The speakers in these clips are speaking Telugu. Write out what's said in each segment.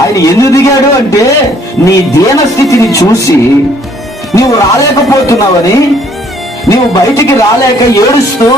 ఆయన ఎందుకు దిగాడు అంటే నీ దీన స్థితిని చూసి నీవు రాలేకపోతున్నావని నీవు బయటికి రాలేక ఏడుస్తూ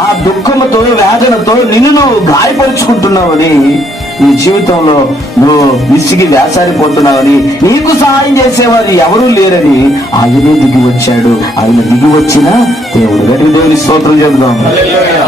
ఆ దుఃఖముతో వేదనతో నిన్ను నువ్వు గాయపరుచుకుంటున్నావని నీ జీవితంలో నువ్వు విసిగి వేసారిపోతున్నావని నీకు సహాయం చేసేవారు ఎవరూ లేరని ఆయనే దిగి వచ్చాడు. ఆయన దిగి వచ్చిన దేవుడు గట్టి దేవుని స్తోత్రం చెబుదాం. దేవుని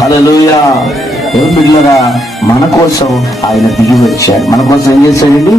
బిడ్డలారా మన కోసం ఆయన దిగి వచ్చాడు మన కోసం ఏం చేశాడండి?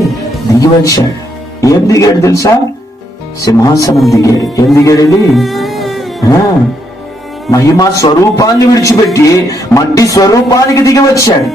దిగి వచ్చాడు ఏం దిగాడు తెలుసా? సింహాసనం దిగాడు. ఏం దిగాడండి? మహిమ స్వరూపాన్ని విడిచిపెట్టి మట్టి స్వరూపానికి దిగి వచ్చాడు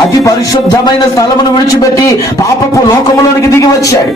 అతి పరిశుద్ధమైన స్థలమును విడిచిపెట్టి పాపపు లోకములోనికి దిగి వచ్చాడు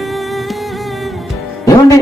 ఏమండి?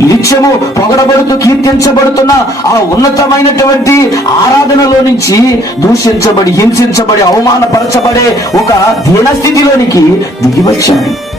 నిత్యము పొగడబడుతూ కీర్తించబడుతున్న ఆ ఉన్నతమైనటువంటి ఆరాధనలో నుంచి దూషించబడి హింసించబడి అవమానపరచబడే ఒక దీనస్థితిలోనికి దిగి వచ్చాడు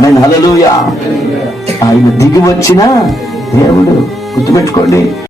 ఆయన హలలుయా ఆయన దిగి వచ్చిన దేవుడు గుర్తుపెట్టుకోండి.